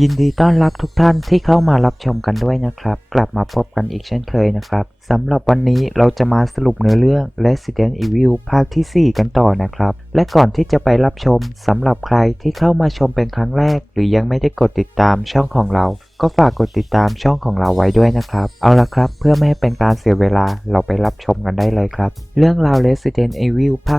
ยินดีต้อนรับทุกท่านที่เข้ามารับชมกันด้วยนะครับ กลับมาพบกันอีกเช่นเคยนะครับสำหรับวันนี้เราจะมาสรุปเนื้อเรื่อง Resident Evil ภาคที่ 4 กันต่อนะครับ และก่อนที่จะไปรับชมสำหรับใครที่เข้ามาชมเป็นครั้งแรก หรือยังไม่ได้กดติดตามช่องของเรา ก็ฝากกดติดตามช่องของเราไว้ด้วยนะครับ เอาละครับ เพื่อไม่ให้เป็นการเสียเวลาเราไปรับชมกันได้เลยครับ เรื่องราว Resident Evil ภา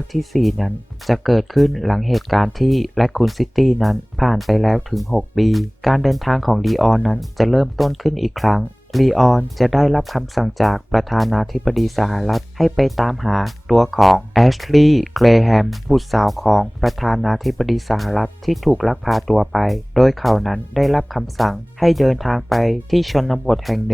คที่ 4 นั้น จะเกิดขึ้นหลังเหตุการณ์ที่แลคคูนซิตี้นั้นผ่านไปแล้วถึง 6 ปี การเดินทางของดีออนนั้นจะเริ่มต้นขึ้นอีกครั้ง ลีออนจะได้รับคำสั่งจากประธานาธิบดีสหรัฐให้ไปตามหาตัวของแอชลีย์เกรแฮมบุตรสาวของประธานาธิบดีสหรัฐที่ถูกลักพาตัวไป โดยเขานั้นได้รับคำสั่งให้เดินทางไปที่ชนบทแห่งห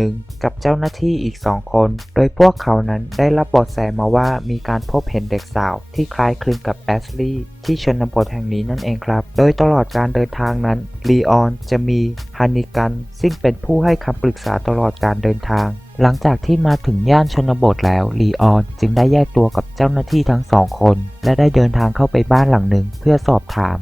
นึ่งกับเจ้าหน้าที่อีกสองคน โดยพวกเขานั้นได้รับเบาะแสมาว่ามีการพบเห็นเด็กสาวที่คล้ายคลึงกับแอชลีย์ ที่ชนบทแห่งนี้นั่นเองครับ โดยตลอดการเดินทางนั้นลีออนจะมีฮันนิกัน ซึ่งเป็นผู้ให้คำปรึกษาตลอดการเดินทาง หลังจากที่มาถึงย่านชนบทแล้วลีออนจึงได้แยกตัวกับเจ้าหน้าที่ทั้งสองคน และได้เดินทางเข้าไปบ้านหลังหนึ่งเพื่อสอบถาม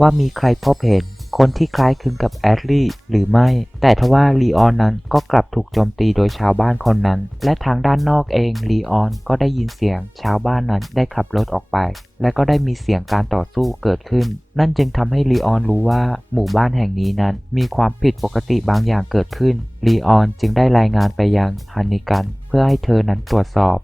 ว่ามีใครพบเห็น คนที่คล้ายคลึงกับแอดลี่หรือไม่ แต่ทว่าลีออนนั้นก็กลับถูกโจมตีโดยชาวบ้านคนนั้น และทางด้านนอกเองลีออนก็ได้ยินเสียง ชาวบ้านนั้นได้ขับรถออกไป และก็ได้มีเสียงการต่อสู้เกิดขึ้น นั่นจึงทำให้ลีออนรู้ว่าหมู่บ้านแห่งนี้นั้น มีความผิดปกติบางอย่างเกิดขึ้นลีออนจึงได้รายงานไปยังฮันนิกัน เพื่อให้เธอนั้นตรวจสอบ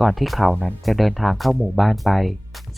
ก่อนที่เขานั้นจะเดินทางเข้าหมู่บ้านไป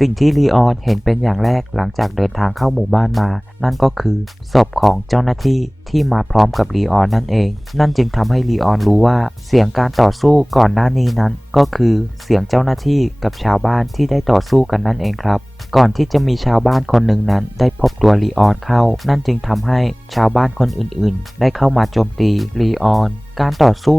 สิ่งที่ลีออนเห็นเป็นอย่างแรกหลังจากเดินทางเข้าหมู่บ้านมา นั่นก็คือศพของเจ้าหน้าที่ที่มาพร้อมกับลีออนนั่นเอง นั่นจึงทำให้ลีออนรู้ว่าเสียงการต่อสู้ก่อนหน้านี้นั้น ก็คือเสียงเจ้าหน้าที่กับชาวบ้านที่ได้ต่อสู้กันนั่นเองครับก่อนที่จะมีชาวบ้านคนหนึ่งนั้น ได้พบตัวลีออนเข้า นั่นจึงทำให้ชาวบ้านคนอื่นๆ ได้เข้ามาโจมตีลีออนการต่อสู้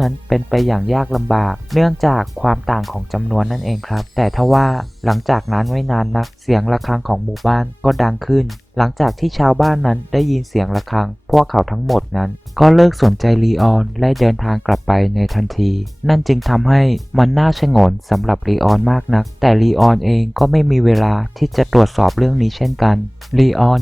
นั้นเป็นไปอย่างยากลำบาก เนื่องจากความต่างของจำนวนนั่นเองครับ แต่ทว่าหลังจากนั้นไม่นานนักเสียงระฆังของหมู่บ้านก็ดังขึ้น หลังจากที่ชาวบ้านนั้นได้ยินเสียงระฆัง พวกเขาทั้งหมดนั้น ก็เลิกสนใจลีออนและเดินทางกลับไปในทันที นั่นจึงทำให้มันน่าชงนสำหรับลีออนมากนัก แต่ลีออนเองก็ไม่มีเวลาที่จะตรวจสอบเรื่องนี้เช่นกันลีออน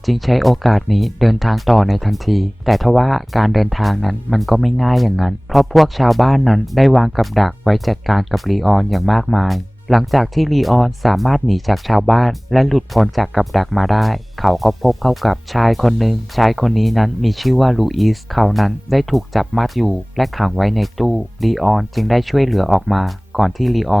จึงใช้โอกาสนี้เดินทางต่อในทันที แต่ทว่าการเดินทางนั้นมันก็ไม่ง่ายอย่างนั้นเพราะพวกชาวบ้านนั้นได้วางกับดักไว้จัดการกับลีออนอย่างมากมาย หลังจากที่ลีออนสามารถหนีจากชาวบ้านและหลุดพ้นจากกับดักมาได้ เขาก็พบเข้ากับชายคนหนึ่ง ชายคนนี้นั้นมีชื่อว่าลูอิส เขานั้นได้ถูกจับมัดอยู่ และขังไว้ในตู้ลีออนจึงได้ช่วยเหลือออกมาก่อนที่ลีออ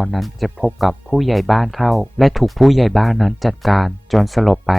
นนั้นจะพบกับผู้ใหญ่บ้านเข้า และถูกผู้ใหญ่บ้านนั้นจัดการจนสลบไป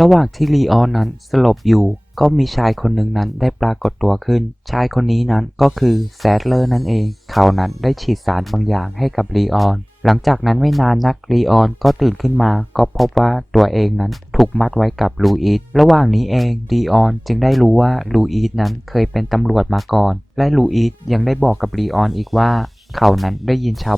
ระหว่างที่ลีออนนั้นสลบอยู่ ก็มีชายคนหนึ่งนั้นได้ปรากฏตัวขึ้น ชายคนนี้นั้นก็คือแซดเลอร์นั่นเอง เขานั้นได้ฉีดสารบางอย่างให้กับลีออน หลังจากนั้นไม่นานนักลีออนก็ตื่นขึ้นมา ก็พบว่าตัวเองนั้นถูกมัดไว้กับลูอิสระหว่างนี้เองลีออนจึงได้รู้ว่าลูอิสนั้นเคยเป็นตำรวจมาก่อน และลูอิสยังได้บอกกับลีออนอีกว่าเขานั้นได้ยินชาว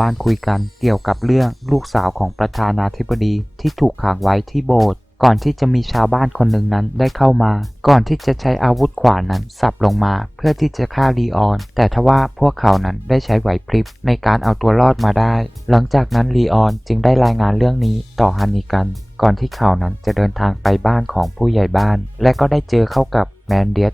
บ้านคุยกันเกี่ยวกับเรื่องลูกสาวของประธานาธิบดีที่ถูกขังไว้ที่โบสถ์ ก่อนที่จะมีชาวบ้านคนหนึ่งนั้นได้เข้ามา ก่อนที่จะใช้อาวุธขวานนั้นสับลงมา เพื่อที่จะฆ่าลีออน แต่ทว่าพวกเขานั้นได้ใช้ไหวพริบในการเอาตัวรอดมาได้ หลังจากนั้นลีออนจึงได้รายงานเรื่องนี้ต่อฮันนิกัน ก่อนที่เขานั้นจะเดินทางไปบ้านของผู้ใหญ่บ้าน และก็ได้เจอเข้ากับแมนเดียส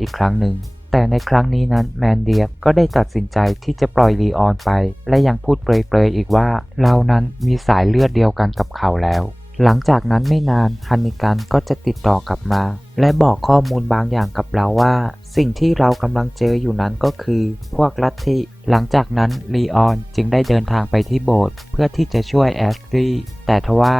อีกครั้งหนึ่งแต่ในครั้งนี้นั้นแมนเดียสก็ได้ตัดสินใจที่จะปล่อยลีออนไป และยังพูดเปรยๆอีกว่า เรานั้นมีสายเลือดเดียวกันกับเขาแล้ว หลังจากนั้นไม่นานฮันนิกันก็จะติดต่อกลับมา และบอกข้อมูลบางอย่างกับเราว่า สิ่งที่เรากำลังเจออยู่นั้นก็คือ พวกลัทธิ หลังจากนั้นลีออนจึงได้เดินทางไปที่โบสถ์เพื่อที่จะช่วยแอชลีย์แต่ทว่า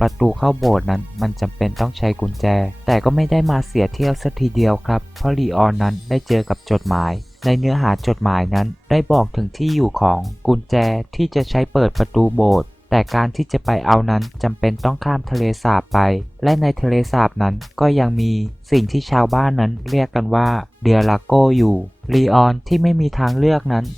ประตูเข้าโบสถ์นั้นมันจำเป็นต้องใช้กุญแจ แต่ก็ไม่ได้มาเสียเที่ยวสักทีเดียวครับ เพราะลีออนนั้นได้เจอกับจดหมาย ในเนื้อหาจดหมายนั้นได้บอกถึงที่อยู่ของกุญแจที่จะใช้เปิดประตูโบสถ์ แต่การที่จะไปเอานั้นจำเป็นต้องข้ามทะเลสาบไป และในทะเลสาบนั้นก็ยังมีสิ่งที่ชาวบ้านนั้นเรียกกันว่าเดียลาโกอยู่ลีออนที่ไม่มีทางเลือกนั้น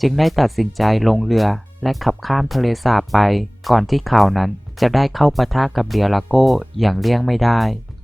จึงได้ตัดสินใจลงเรือ และขับข้ามทะเลสาบไป ก่อนที่เขานั้นจะได้เข้าปะทะกับเดียลาโกอย่างเลี่ยงไม่ได้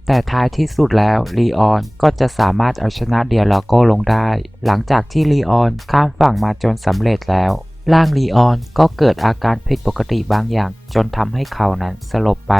แต่ท้ายที่สุดแล้วลีออนก็จะสามารถเอาชนะเดียลาโกลงได้ หลังจากที่ลีออนข้ามฝั่งมาจนสำเร็จแล้ว ร่างลีออนก็เกิดอาการผิดปกติบางอย่างจนทำให้เขานั้นสลบไป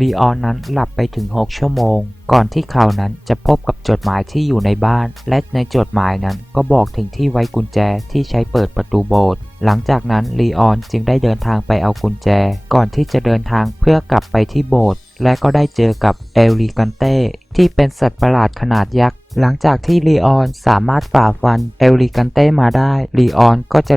ลีออนนั้นหลับไปถึง 6 ชั่วโมง ก่อนที่เขานั้นจะพบกับจดหมายที่อยู่ในบ้าน และในจดหมายนั้นก็บอกถึงที่ไว้กุญแจที่ใช้เปิดประตูโบสถ์หลังจากนั้นลีออนจึงได้เดินทางไปเอากุญแจ ก่อนที่จะเดินทางเพื่อกลับไปที่โบสถ์และก็ได้เจอกับเอลลิกันเต้ที่เป็นสัตว์ประหลาดขนาดยักษ์ หลังจากที่ลีออนสามารถฝ่าฟันเอลลิกันเต้มาได้ลีออนก็จะ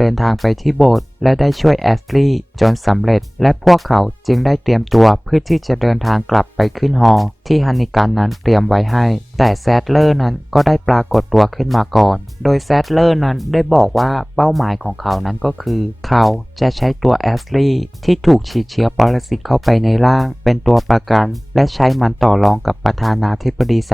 เดินทางไปที่โบสถ์และได้ช่วยแอสลีย์จนสำเร็จ และพวกเขาจึงได้เตรียมตัวเพื่อที่จะเดินทางกลับไปขึ้นฮอที่ฮันนิกันนั้นเตรียมไว้ให้ แต่แซดเลอร์นั้นก็ได้ปรากฏตัวขึ้นมาก่อน โดยแซดเลอร์นั้นได้บอกว่าเป้าหมายของเขานั้นก็คือ เขาจะใช้ตัวแอสลีย์ที่ถูกฉีดเชื้อปรสิตเข้าไปในร่าง เป็นตัวประกัน และใช้มันต่อรองกับประธานาธิบดีส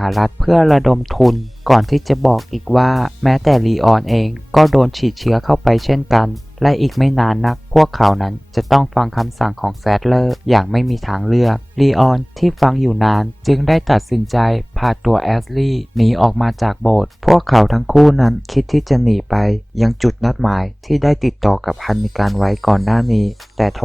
หรัฐเพื่อระดมทุน ก่อนที่จะบอกอีกว่าแม้แต่ลีออนเองก็โดนฉีดเชื้อเข้าไปเช่นกัน และอีกไม่นานนัก พวกเขานั้นจะต้องฟังคำสั่งของแซดเลอร์อย่างไม่มีทางเลือกลีออนที่ฟังอยู่นานจึงได้ตัดสินใจพาตัวแอสลีย์หนีออกมาจากโบสถ์พวกเขาทั้งคู่นั้นคิดที่จะหนีไป ยังจุดนัดหมายที่ได้ติดต่อกับฮันนิการไว้ก่อนหน้านี้ แต่ท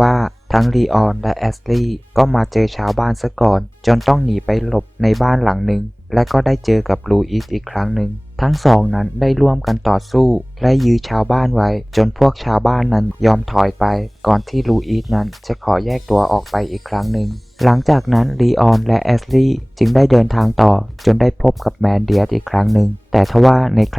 ว่าทั้งลีออนและแอสลีย์ก็มาเจอชาวบ้านซะก่อน จนต้องหนีไปหลบในบ้านหลังหนึ่ง และก็ได้เจอกับลูอิสอีกครั้งหนึ่ง ทั้งสองนั้นได้ร่วมกันต่อสู้ และยื้อชาวบ้านไว้ จนพวกชาวบ้านนั้นยอมถอยไป ก่อนที่ลูอิสนั้นจะขอแยกตัวออกไปอีกครั้งหนึ่ง หลังจากนั้นลีออนและแอสลีย์จึงได้เดินทางต่อ จนได้พบกับแมนเดียสอีกครั้งหนึ่ง แต่ทว่าในค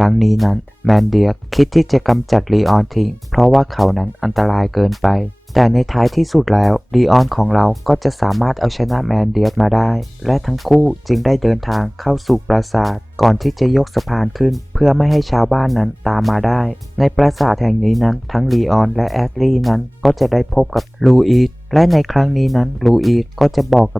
รั้งนี้นั้นแมนเดียสคิดที่จะกำจัดลีออนทิ้ง เพราะว่าเขานั้นอันตรายเกินไป แต่ในท้ายที่สุดแล้วลีออนของเราก็จะสามารถเอาชนะแมนเดียสมาได้ และทั้งคู่จึงได้เดินทางเข้าสู่ปราสาท ก่อนที่จะยกสะพานขึ้น เพื่อไม่ให้ชาวบ้านนั้นตามมาได้ ในปราสาทแห่งนี้นั้น ทั้งลีออนและแอดลีนั้นก็จะได้พบกับลูอีสและในครั้งนี้นั้นลูอีสก็จะบอกกั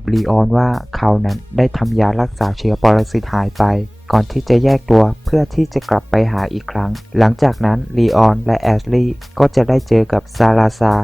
บลีออนว่าเขานั้นได้ทำยารักษาเชื้อปรสิตหายไปก่อนที่จะแยกตัวเพื่อที่จะกลับไปหาอีกครั้ง หลังจากนั้นลีออนและแอชลีย์ก็จะได้เจอกับซาลาซา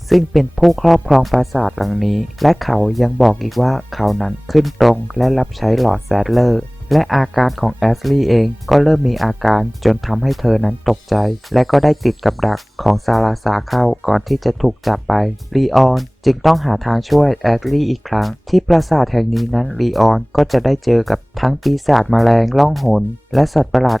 ซึ่งเป็นผู้ครอบครองปราสาทหลังนี้ และเขายังบอกอีกว่าเขานั้นขึ้นตรงและรับใช้หลอดแซดเลอร์ และอาการของแอชลีย์เองก็เริ่มมีอาการจนทำให้เธอนั้นตกใจ และก็ได้ติดกับดักของซาลาซาเข้าก่อนที่จะถูกจับไปลีออนจึงต้องหาทางช่วยแอดลีย์อีกครั้ง ที่ปราสาทแห่งนี้นั้นลีออนก็จะได้เจอกับทั้งปีศาจแมลงล่องหน และสัตว์ประหลาด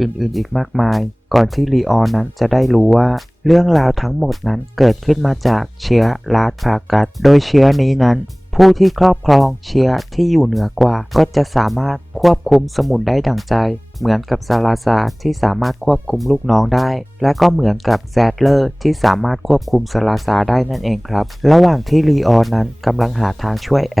อื่นๆ อีกมากมาย ก่อนที่ลีออนนั้นจะได้รู้ว่า เรื่องราวทั้งหมดนั้นเกิดขึ้นมาจากเชื้อลาดพากัส โดยเชื้อนี้นั้น ผู้ที่ครอบครองเชื้อที่อยู่เหนือกว่า ก็จะสามารถควบคุมสมุนได้ดั่งใจ เหมือนกับซาลาซาที่สามารถควบคุมลูกน้องได้ และก็เหมือนกับแซดเลอร์ที่สามารถควบคุมซาลาซาได้นั่นเองครับ ระหว่างที่ลีออนนั้นกำลังหาทางช่วยแอ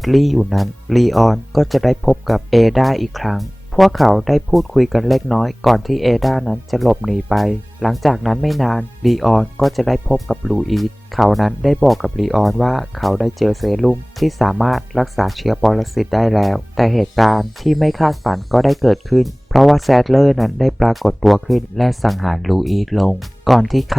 ดลี่อยู่นั้นลีออนก็จะได้พบกับเอดาอีกครั้ง พวกเขาได้พูดคุยกันเล็กน้อยก่อนที่เอดานั้นจะหลบหนีไป หลังจากนั้นไม่นานลีออนก็จะได้พบกับลูอีสเขานั้นได้บอกกับลีออนว่าเขาได้เจอเซรุ่มที่สามารถรักษาเชื้อปรสิตได้แล้ว แต่เหตุการณ์ที่ไม่คาดฝันก็ได้เกิดขึ้น เพราะว่าแซดเลอร์นั้นได้ปรากฏตัวขึ้นและสังหารลูอีสลง ก่อนที่เข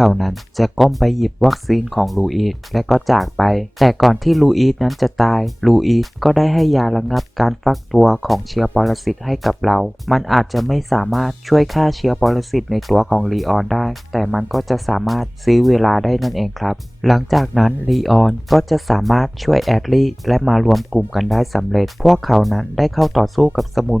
านั้นจะก้มไปหยิบวัคซีนของลูอีสและก็จากไป แต่ก่อนที่ลูอีสนั้นจะตายลูอีสก็ได้ให้ยาระงับการฟักตัวของเชื้อปรสิตให้กับเรา มันอาจจะไม่สามารถช่วยฆ่าเชื้อปรสิตในตัวของลีออนได้ แต่มันก็จะสามารถซื้อเวลาได้นั่นเองครับ หลังจากนั้นลีออนก็จะสามารถช่วยแอดลี่และมารวมกลุ่มกันได้สำเร็จ พวกเขานั้นได้เข้าต่อสู้กับสมุน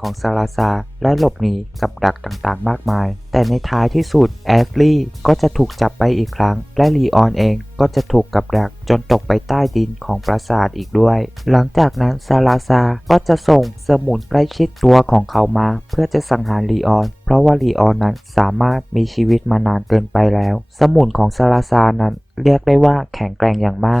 ของซาลาซา และหลบหนีกับดักต่างๆ มากมาย แต่ในท้ายที่สุดแอดลี่ก็จะถูกจับไปอีกครั้ง และลีออนเองก็จะถูกกับดักจนตกไปใต้ดินของปราสาทอีกด้วย หลังจากนั้นซาลาซาก็จะส่งสมุนใกล้ชิดตัวของเขามา เพื่อจะสังหารลีออน เพราะว่าลีออนนั้นสามารถมีชีวิตมานานเกินไปแล้ว สมุนของซาลาซานั้น เรียกได้ว่าแข็งแกร่งอย่างมา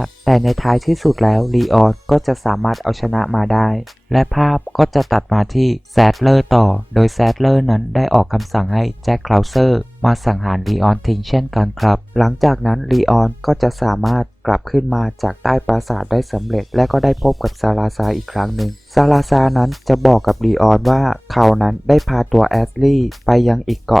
ก แต่ในท้ายที่สุดแล้วลีออนก็จะสามารถเอาชนะมาได้ และภาพก็จะตัดมาที่แซดเลอร์ต่อ โดยแซดเลอร์นั้นได้ออกคำสั่งให้แจ็คคลาวเซอร์มาสังหารลีออนทิ้งเช่นกันครับ หลังจากนั้นลีออนก็จะสามารถกลับขึ้นมาจากใต้ปราสาทได้สำเร็จ และก็ได้พบกับซาลาซาอีกครั้งหนึ่งซาลาซานั้นจะบอกกับลีออนว่าเขานั้นได้พาตัวแอสลี่ไปยังอีกเกา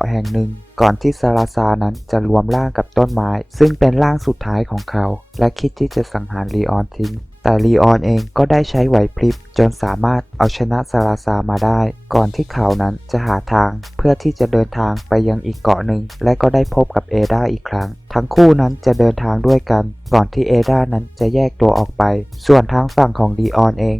ะแห่งหนึ่ง ก่อนที่ซาลาซานั้นจะรวมร่างกับต้นไม้ ซึ่งเป็นร่างสุดท้ายของเขา และคิดที่จะสังหารลีออนทิ้ง แต่ลีออนเองก็ได้ใช้ไหวพริบจนสามารถเอาชนะซาลาซามาได้ ก่อนที่เขานั้นจะหาทางเพื่อที่จะเดินทางไปยังอีกเกาะหนึ่ง และก็ได้พบกับเอดาอีกครั้ง ทั้งคู่นั้นจะเดินทางด้วยกัน ก่อนที่เอดานั้นจะแยกตัวออกไป ส่วนทางฝั่งของดีออนเอง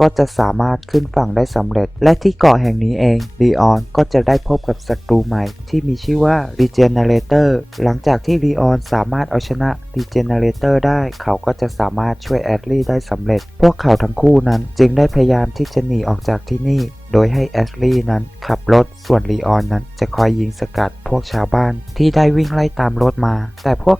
ก็จะสามารถขึ้นฝั่งได้สำเร็จ และที่เกาะแห่งนี้เองดีออนก็จะได้พบกับศัตรูใหม่ ที่มีชื่อว่า Regenerator หลังจากที่ดีออนสามารถเอาชนะ Regenerator ได้ เขาก็จะสามารถช่วยแอดลี่ได้สำเร็จ พวกเขาทั้งคู่นั้นจึงได้พยายามที่จะหนีออกจากที่นี่ โดยให้แอชลีย์นั้นขับรถส่วนลีออนนั้นจะคอยยิงสกัดพวกชาวบ้านที่ได้วิ่งไล่ตามรถมา แต่พวก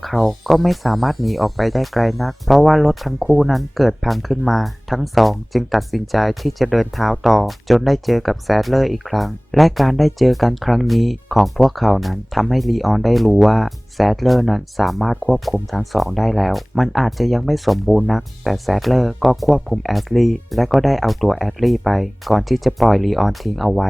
เขาก็ไม่สามารถหนีออกไปได้ไกลนัก เพราะว่ารถทั้งคู่นั้นเกิดพังขึ้นมา ทั้งสองจึงตัดสินใจที่จะเดินเท้าต่อ จนได้เจอกับแซดเลอร์อีกครั้ง และการได้เจอกันครั้งนี้ของพวกเขานั้นทำให้ลีออนได้รู้ว่าแซดเลอร์นั้นสามารถควบคุมทั้งสองได้แล้ว มันอาจจะยังไม่สมบูรณ์นัก แต่แซดเลอร์ก็ควบคุมแอดลีย์และก็ได้เอาตัวแอดลีย์ไป ก่อนที่จะปล่อยลีออนทิ้งเอาไว้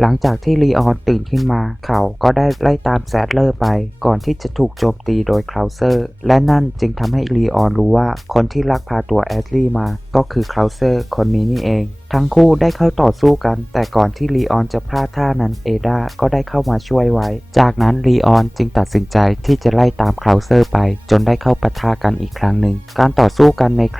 หลังจากที่ลีออนตื่นขึ้นมา เขาก็ได้ไล่ตามแซดเลอร์ไป ก่อนที่จะถูกโจมตีโดยคลาวเซอร์ และนั่นจึงทำให้ลีออนรู้ว่าคนที่ลักพาตัวแอดลีย์มา ก็คือคลาวเซอร์คนนี้นี่เอง ทั้งคู่ได้เข้าต่อสู้กัน แต่ก่อนที่ลีออนจะพลาดท่านั้นเอดาก็ได้เข้ามาช่วยไว้ จากนั้นลีออนจึงตัดสินใจที่จะไล่ตามคลาวเซอร์ไป จนได้เข้าปะทะกันอีกครั้งหนึ่ง การต่อสู้กันในค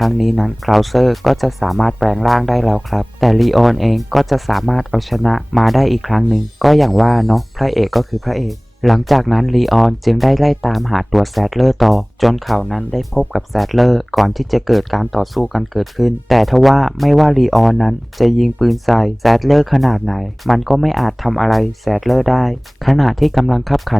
รั้งนี้นั้นคลาวเซอร์ก็จะสามารถแปลงร่างได้แล้วครับ แต่ลีออนเองก็จะสามารถเอาชนะมาได้อีกครั้งหนึ่งก็อย่างว่าเนาะพระเอกก็คือพระเอก หลังจากนั้นลีออนจึงได้ไล่ตามหาตัวแซดเลอร์ต่อ จนเขานั้นได้พบกับแซดเลอร์ก่อนที่จะเกิดการต่อสู้กันเกิดขึ้น แต่ทว่าไม่ว่าลีออนนั้นจะยิงปืนใส่แซดเลอร์ขนาดไหน มันก็ไม่อาจทำอะไรแซดเลอร์ได้ ขณะที่กำลังขับขั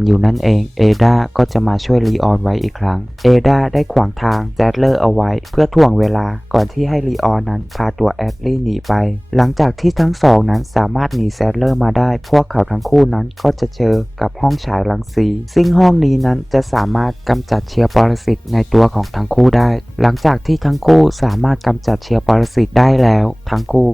นอยู่นั่นเอง เอดาก็จะมาช่วยลีออนไว้อีกครั้ง เอดาได้ขวางทางแซดเลอร์เอาไว้ เพื่อถ่วงเวลาก่อนที่ให้ลีออนนั้นพาตัวแอดลี่หนีไป หลังจากที่ทั้งสองนั้นสามารถหนีแซดเลอร์มาได้ พวกเขาทั้งคู่นั้นก็จะเจอกับห้องฉายรังสี ซึ่งห้องนี้นั้นจะสามารถกำจัดเชื้อปรสิตในตัวของทั้งคู่ได้ หลังจากที่ทั้งคู่สามารถกำจัดเชื้อปรสิตได้แล้ว ทั้งคู่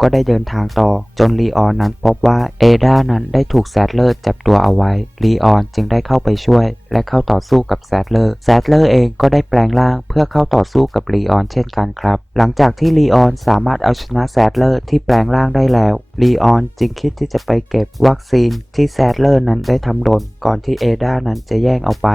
ก็ได้เดินทางต่อ จนลีออนนั้นพบว่าเอดานั้นได้ถูกแซดเลอร์จับตัวเอาไว้ลีออนจึงได้เข้าไปช่วย และเข้าต่อสู้กับแซดเลอร์แซดเลอร์เองก็ได้แปลงร่างเพื่อเข้าต่อสู้กับลีออนเช่นกันครับ หลังจากที่ลีออนสามารถเอาชนะแซดเลอร์ที่แปลงร่างได้แล้วลีออนจึงคิดที่จะไปเก็บวัคซีนที่แซดเลอร์นั้นได้ทำหล่นก่อนที่เอดานั้นจะแย่งเอาไป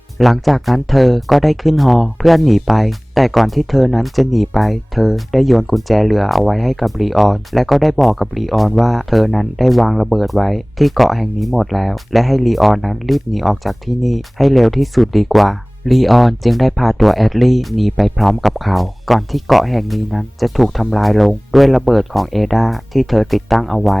หลังจากนั้นเธอก็ได้ขึ้นฮอเพื่อหนีไป แต่ก่อนที่เธอนั้นจะหนีไป เธอได้โยนกุญแจเรือเอาไว้ให้กับลีออน และก็ได้บอกกับลีออนว่า เธอนั้นได้วางระเบิดไว้ที่เกาะแห่งนี้หมดแล้ว และให้ลีออนนั้นรีบหนีออกจากที่นี่ให้เร็วที่สุดดีกว่าลีออนจึงได้พาตัวแอดลี่หนีไปพร้อมกับเขา ก่อนที่เกาะแห่งนี้นั้นจะถูกทำลายลงด้วยระเบิดของเอดาที่เธอติดตั้งเอาไว้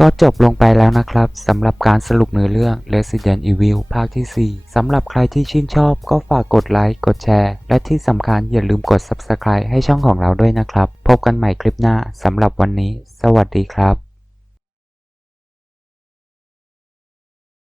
ก็จบลงไปแล้วนะครับสำหรับการสรุปเนื้อเรื่อง Resident Evil ภาคที่ 4สำหรับใครที่ชื่นชอบก็ฝากกดไลค์ กดแชร์ และที่สำคัญอย่าลืมกด Subscribe ให้ช่องของเราด้วยนะครับ พบกันใหม่คลิปหน้าสำหรับวันนี้ สวัสดีครับ